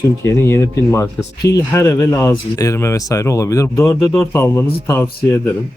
Türkiye'nin yeni pil markası. Pil her eve lazım. Erime vesaire olabilir. 4'e 4 almanızı tavsiye ederim.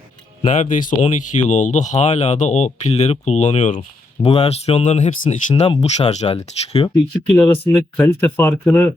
Neredeyse 12 yıl oldu. Hala da o pilleri kullanıyorum. Bu versiyonların hepsinin içinden bu şarj aleti çıkıyor. İki pil arasındaki kalite farkını...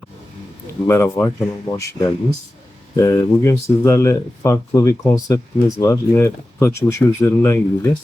Merhaba kanalıma hoş geldiniz. Ee, Bugün sizlerle farklı bir konseptimiz var. Yine kutu açılışı üzerinden gideceğiz.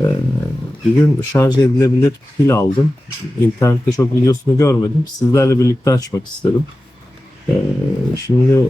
Ee, Bugün şarj edilebilir pil aldım. İnternette çok videosunu görmedim. Sizlerle birlikte açmak istedim. Ee, Şimdi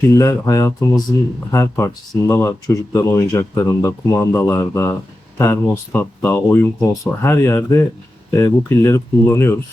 piller hayatımızın her parçasında var. Çocukların oyuncaklarında, kumandalarda, termostatta, oyun konsolu her yerde e, bu pilleri kullanıyoruz.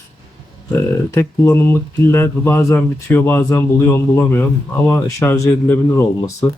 E, tek kullanımlık piller bazen bitiyor bazen buluyorsun bulamıyorsun ama şarj edilebilir olması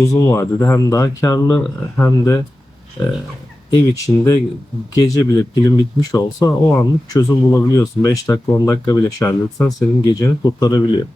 uzun vadede hem daha karlı hem de e, ev içinde gece bile pilin bitmiş olsa o anlık çözüm bulabiliyorsun. 5 dakika 10 dakika bile şarj senin geceni kurtarabiliyor.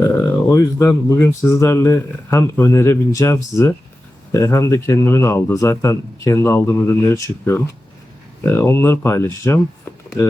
E, o yüzden bugün sizlerle hem önerebileceğim size e, hem de kendimin aldığı zaten kendi aldığım ürünleri çekiyorum. E, onları paylaşacağım. E,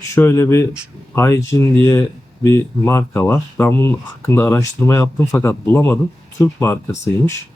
şöyle bir Aijin diye bir marka var. Ben bunun hakkında araştırma yaptım fakat bulamadım. Türk markasıymış.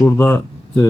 Burada e,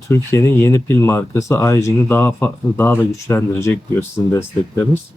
Türkiye'nin yeni pil markası Aijin'i daha daha da güçlendirecek diyor sizin destekleriniz.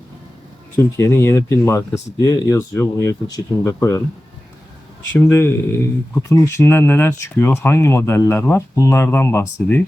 Türkiye'nin yeni pil markası diye yazıyor. Bunu yakın çekimde koyalım. Şimdi e, kutunun içinden neler çıkıyor? Hangi modeller var? Bunlardan bahsedeyim.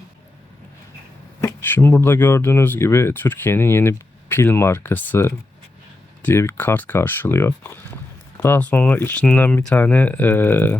Şimdi burada gördüğünüz gibi Türkiye'nin yeni pil markası diye bir kart karşılıyor. Daha sonra içinden bir tane eee,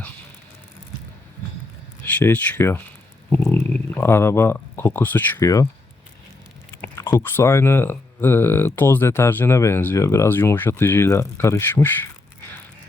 şey çıkıyor. Hmm, Araba kokusu çıkıyor. Kokusu aynı eee, toz deterjana benziyor. Biraz yumuşatıcıyla karışmış.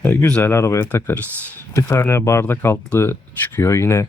E, güzel arabaya takarız. Bir tane bardak altlığı çıkıyor. Yine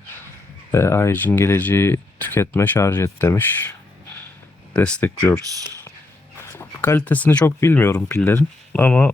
e, Aijin geleceği tüketme şarj et demiş. Destekliyoruz. Kalitesini çok bilmiyorum pillerin ama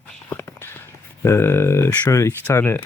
e, şöyle iki tane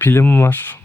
pilim var.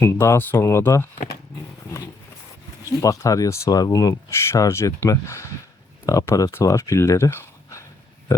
Daha sonra da bataryası var. Bunu şarj etme aparatı var pilleri. E,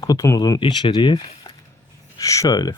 kutumuzun içeriği şöyle.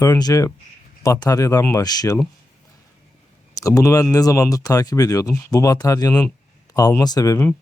Önce bataryadan başlayalım. Bunu ben ne zamandır takip ediyordum. Bu bataryanın alma sebebim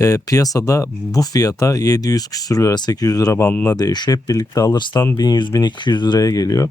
e, piyasada bu fiyata 700 küsür lira 800 lira bandına değişiyor. Hep birlikte alırsan 1100-1200 liraya geliyor.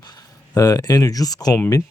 E, en ucuz kombin.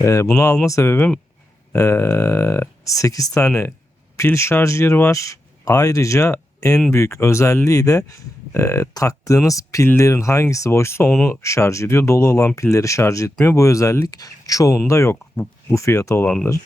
E, bunu alma sebebim e, 8 tane pil şarj yeri var. Ayrıca en büyük özelliği de e, taktığınız pillerin hangisi boşsa onu şarj ediyor. Dolu olan pilleri şarj etmiyor. Bu özellik çoğunda yok bu, bu fiyata olanların.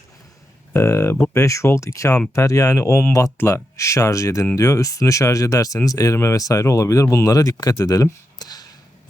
E, bu 5 volt 2 amper yani 10 wattla şarj edin diyor. Üstünü şarj ederseniz erime vesaire olabilir. Bunlara dikkat edelim.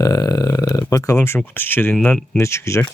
E, bakalım şimdi kutu içeriğinden ne çıkacak.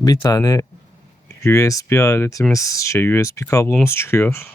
bir tane USB aletimiz şey USB kablomuz çıkıyor.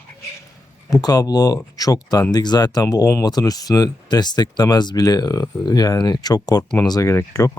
Bu kablo çok dandik. Zaten bu 10 wattın üstünü desteklemez bile. Yani çok korkmanıza gerek yok.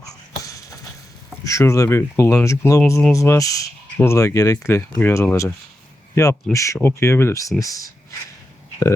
Şurada bir kullanıcı kılavuzumuz var. Burada gerekli uyarıları yapmış. Okuyabilirsiniz. Ee,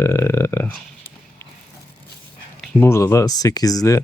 burada da 8'li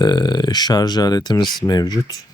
e, şarj aletimiz mevcut.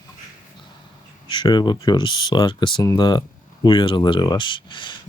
Şöyle bakıyoruz. Arkasında uyarıları var.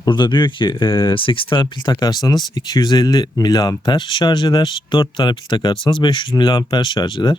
Burada diyor ki e, 8 tane pil takarsanız 250 miliamper şarj eder. 4 tane pil takarsanız 500 miliamper şarj eder.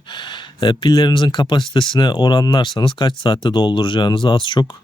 E, pillerinizin kapasitesine oranlarsanız kaç saatte dolduracağınızı az çok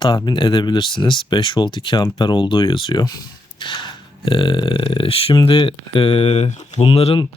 tahmin edebilirsiniz. 5 volt 2 amper olduğu yazıyor. E, şimdi e, bunların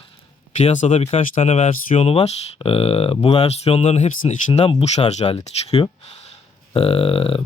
Piyasada birkaç tane versiyonu var. Bu versiyonların hepsinin içinden bu şarj aleti çıkıyor. Ee,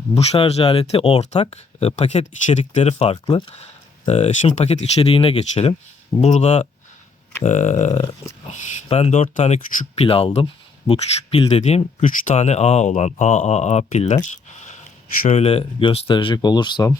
bu şarj aleti ortak. Ee, paket içerikleri farklı. Ee, şimdi paket içeriğine geçelim. Burada e, ben 4 tane küçük pil aldım. Bu küçük pil dediğim 3 tane A olan AAA piller. Şöyle gösterecek olursam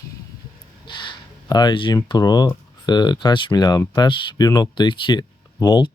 iGen Pro e, kaç miliamper? 1.2 volt.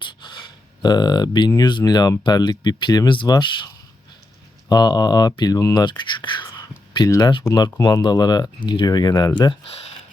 Ee, 1100 miliamperlik bir pilimiz var. AAA pil bunlar küçük piller. Bunlar kumandalara giriyor genelde.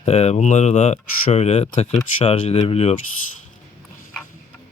Ee, bunları da şöyle takıp şarj edebiliyoruz.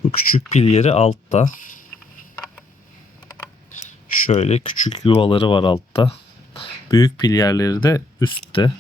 Bu küçük pil yeri altta. Şöyle küçük yuvaları var altta. Büyük pil yerleri de üstte.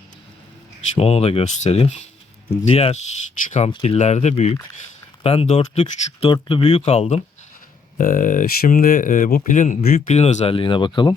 Şimdi onu da göstereyim. Diğer çıkan piller de büyük. Ben dörtlü küçük dörtlü büyük aldım. Ee, şimdi e, bu pilin büyük pilin özelliğine bakalım.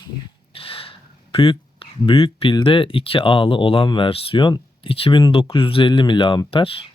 Büyük büyük pilde 2A'lı olan versiyon 2950 miliamper.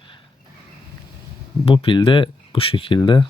Bu pilde bu şekilde.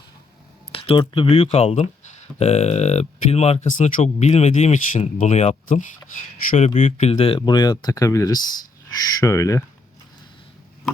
Dörtlü büyük aldım. Ee, pil markasını çok bilmediğim için bunu yaptım. Şöyle büyük pilde buraya takabiliriz. Şöyle.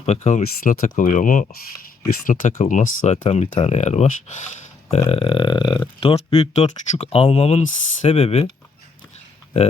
Bakalım üstüne takılıyor mu? Üstüne takılmaz. Zaten bir tane yer var. Ee, 4 büyük 4 küçük almamın sebebi ee,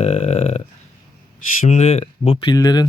şimdi bu pillerin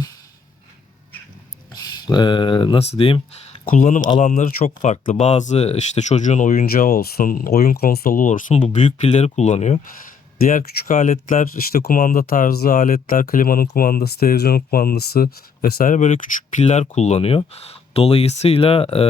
ee, nasıl diyeyim kullanım alanları çok farklı. Bazı işte çocuğun oyuncağı olsun, oyun konsolu olsun bu büyük pilleri kullanıyor. Diğer küçük aletler işte kumanda tarzı aletler, klimanın kumandası, televizyonun kumandası vesaire böyle küçük piller kullanıyor. Dolayısıyla e,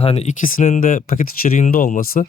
hani ikisinin de paket içeriğinde olması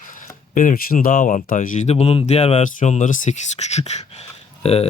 benim için daha avantajlıydı. Bunun diğer versiyonları 8 küçük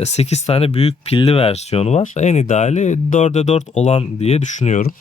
8 tane büyük pilli versiyonu var. En ideali 4'e 4 olan diye düşünüyorum.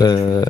Ee,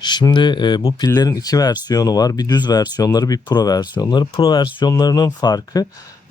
şimdi e, bu pillerin iki versiyonu var. Bir düz versiyonları, bir pro versiyonları. Pro versiyonlarının farkı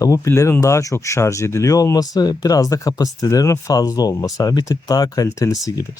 e, bu pillerin daha çok şarj ediliyor olması, biraz da kapasitelerinin fazla olması. Yani bir tık daha kalitelisi gibi.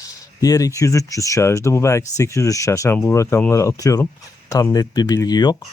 Diğeri 200-300 şarjdı. Bu belki 800 şarj. Yani bu rakamları atıyorum. Tam net bir bilgi yok.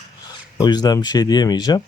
O yüzden bir şey diyemeyeceğim.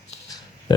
Ee,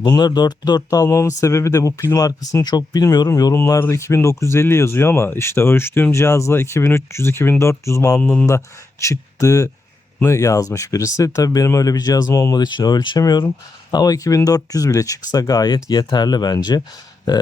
bunları dörtlü dörtlü almamın sebebi de bu pil markasını çok bilmiyorum. Yorumlarda 2950 yazıyor ama işte ölçtüğüm cihazla 2300-2400 bandında çıktığını yazmış birisi. Tabii benim öyle bir cihazım olmadığı için ölçemiyorum. Ama 2400 bile çıksa gayet yeterli bence. Ee,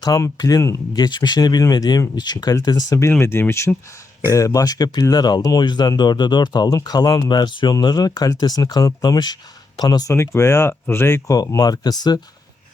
tam pilin geçmişini bilmediğim için, kalitesini bilmediğim için e, başka piller aldım. O yüzden 4'e 4 aldım. Kalan versiyonları kalitesini kanıtlamış Panasonic veya Reiko markası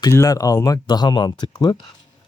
piller almak daha mantıklı.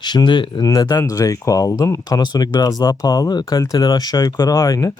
Şimdi neden Reiko aldım? Panasonic biraz daha pahalı. Kaliteler aşağı yukarı aynı.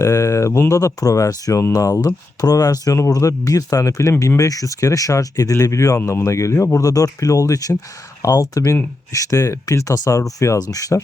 Ee, bunda da Pro versiyonunu aldım. Pro versiyonu burada bir tane pilin 1500 kere şarj edilebiliyor anlamına geliyor. Burada 4 pil olduğu için 6000 işte pil tasarrufu yazmışlar.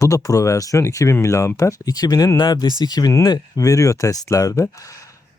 Bu da Pro versiyon 2000 mAh. 2000'in neredeyse 2000'ini veriyor testlerde.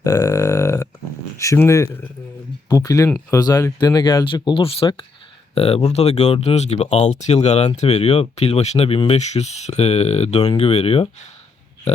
Ee, şimdi e, bu pilin özelliklerine gelecek olursak e, burada da gördüğünüz gibi 6 yıl garanti veriyor. Pil başına 1500 e, döngü veriyor. Ee,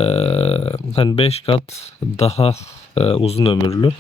hani 5 kat daha e, uzun ömürlü.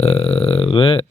Ee, ve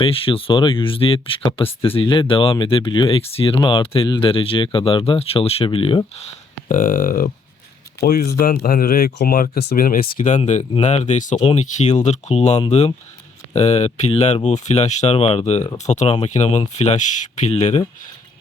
5 yıl sonra %70 kapasitesiyle devam edebiliyor. Eksi 20 artı 50 dereceye kadar da çalışabiliyor. Ee, o yüzden hani Reiko markası benim eskiden de neredeyse 12 yıldır kullandığım e, piller bu flashlar vardı. Fotoğraf makinemin flash pilleri.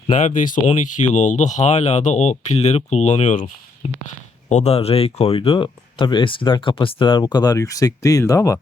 Neredeyse 12 yıl oldu. Hala da o pilleri kullanıyorum. O da Reiko'ydu. Tabii eskiden kapasiteler bu kadar yüksek değildi ama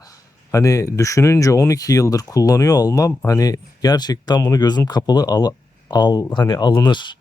hani düşününce 12 yıldır kullanıyor olmam hani gerçekten bunu gözüm kapalı al, al hani alınır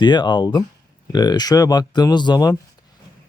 diye aldım. Ee, şöyle baktığımız zaman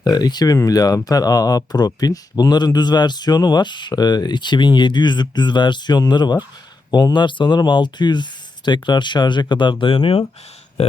e, 2000 mAh AA Pro pil. Bunların düz versiyonu var. E, 2700'lük düz versiyonları var. Onlar sanırım 600 tekrar şarja kadar dayanıyor. E,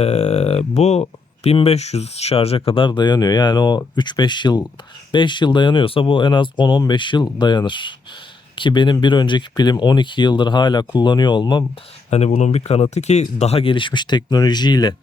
bu 1500 şarja kadar dayanıyor. Yani o 3-5 yıl 5 yıl dayanıyorsa bu en az 10-15 yıl dayanır. Ki benim bir önceki pilim 12 yıldır hala kullanıyor olmam hani bunun bir kanıtı ki daha gelişmiş teknolojiyle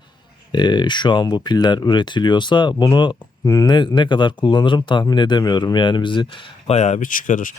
e, şu an bu piller üretiliyorsa bunu ne ne kadar kullanırım tahmin edemiyorum. Yani bizi bayağı bir çıkarır.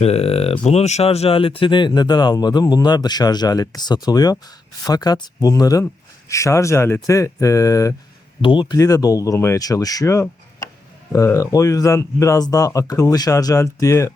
Ee, bunun şarj aletini neden almadım? Bunlar da şarj aletli satılıyor. Fakat bunların şarj aleti e, dolu pili de doldurmaya çalışıyor. E, o yüzden biraz daha akıllı şarj aleti diye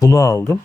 bunu aldım.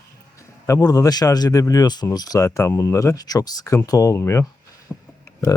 Ya burada da şarj edebiliyorsunuz zaten bunları. Çok sıkıntı olmuyor. Ee,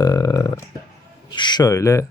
şöyle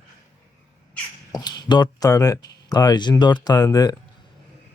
4 tane Aic'in 4 tane de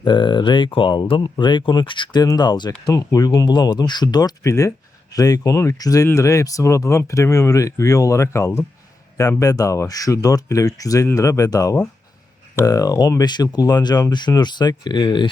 e, Reiko aldım. Reiko'nun küçüklerini de alacaktım. Uygun bulamadım. Şu 4 pili Reiko'nun 350 liraya hepsi buradan premium üye- olarak aldım. Yani bedava. Şu 4 pile 350 lira bedava. E, 15 yıl kullanacağımı düşünürsek e,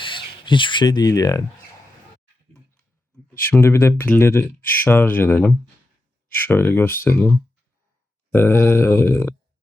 hiçbir şey değil yani. Şimdi bir de pilleri şarj edelim. Şöyle göstereyim. Ee,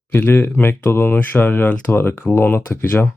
pili McDonald's'un şarj aleti var akıllı ona takacağım.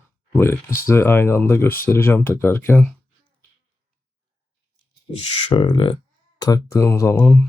Size aynı anda göstereceğim takarken. Şöyle taktığım zaman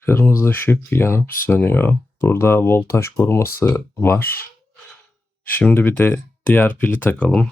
kırmızı ışık yanıp sönüyor. Burada voltaj koruması var. Şimdi bir de diğer pili takalım.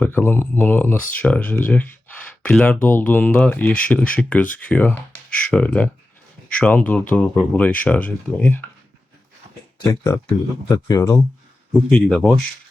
Bakalım bunu nasıl şarj edecek. Piller dolduğunda yeşil ışık gözüküyor. Şöyle. Şu an durdurdu burayı şarj etmeyi. Tekrar takıyorum. Bu pil de boş.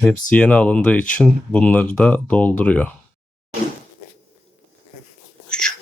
Hepsi yeni alındığı için bunları da dolduruyor.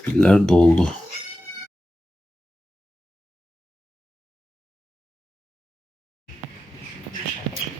Piller doldu.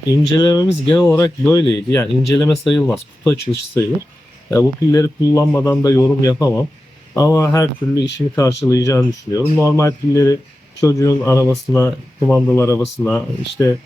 İncelememiz genel olarak böyleydi. Yani inceleme sayılmaz. Kutu açılışı sayılır. Ya bu pilleri kullanmadan da yorum yapamam. Ama her türlü işini karşılayacağını düşünüyorum. Normal pilleri çocuğun arabasına, kumandalı arabasına, işte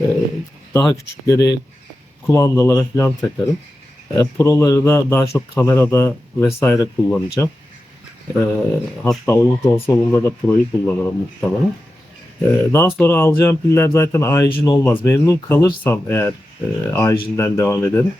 e, daha küçükleri kumandalara falan takarım. E, Pro'ları da daha çok kamerada vesaire kullanacağım. E, hatta oyun konsolunda da Pro'yu kullanırım muhtemelen. E, daha sonra alacağım piller zaten Aijin olmaz. Memnun kalırsam eğer e, devam ederim.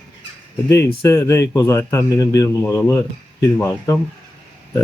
Değilse Reiko zaten benim bir numaralı pil markam. Ee,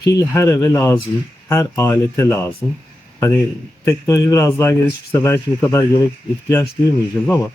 pil her eve lazım. Her alete lazım. Hani teknoloji biraz daha gelişirse belki bu kadar gerek ihtiyaç duymayacağız ama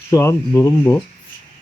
şu an durum bu.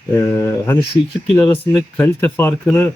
Ee, hani şu iki pil arasındaki kalite farkını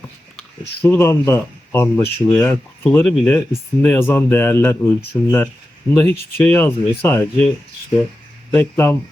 şuradan da anlaşılıyor. Yani kutuları bile üstünde yazan değerler, ölçümler bunda hiçbir şey yazmıyor. Sadece işte reklam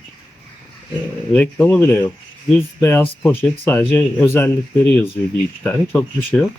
e, reklamı bile yok. Düz beyaz poşet sadece özellikleri yazıyor bir iki tane. Çok bir şey yok.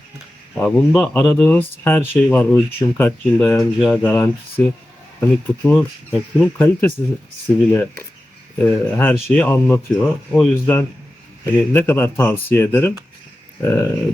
Ya bunda aradığınız her şey var. Ölçüm, kaç yıl dayanacağı, garantisi. Hani kutunun, kutunun kalitesi bile e, her şeyi anlatıyor. O yüzden hani ne kadar tavsiye ederim? E,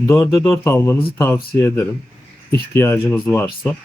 4'e 4 almanızı tavsiye ederim. İhtiyacınız varsa.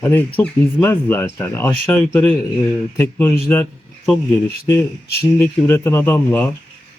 Hani çok üzmez zaten. Aşağı yukarı e, teknolojiler çok gelişti. Çin'deki üreten adamla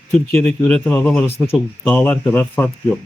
Türkiye'deki üreten adam arasında çok dağlar kadar fark yok.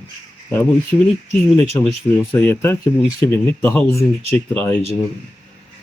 Yani bu 2300 bile çalıştırıyorsa yeter ki bu 2000'lik daha uzun gidecektir ayıcının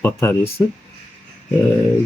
bataryası. Ee,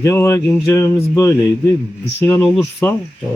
genel olarak incelememiz böyleydi. Düşünen olursa e,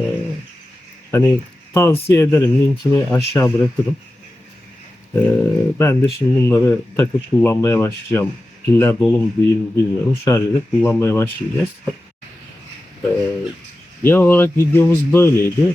hani tavsiye ederim. Linkini aşağı bırakırım. Ee, ben de şimdi bunları takıp kullanmaya başlayacağım. Piller dolu mu değil mi bilmiyorum. Şarj edip kullanmaya başlayacağız. Ee, genel olarak videomuz böyleydi.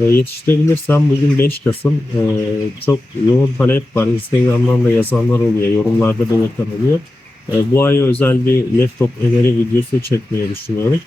E, yetiştirebilirsem bugün 5 Kasım e, çok yoğun talep var. Instagram'dan da yazanlar oluyor. Yorumlarda belirten oluyor. E, bu ay özel bir laptop öneri videosu çekmeyi düşünüyorum.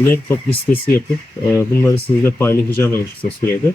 Laptop listesi yapıp e, bunları sizle paylaşacağım en kısa sürede.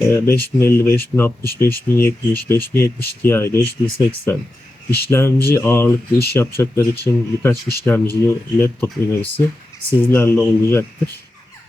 E, 5050, 5060, 5070, 5070 Ti, 5080 işlemci ağırlıklı iş yapacaklar için birkaç işlemcili laptop önerisi sizlerle olacaktır.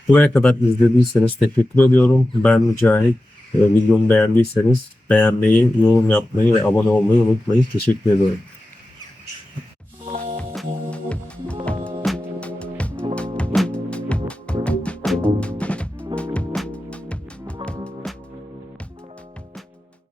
Buraya kadar izlediyseniz teşekkür ediyorum. Ben Mücahit. Ee, Videomu beğendiyseniz beğenmeyi, yorum yapmayı ve abone olmayı unutmayın. Teşekkür ederim.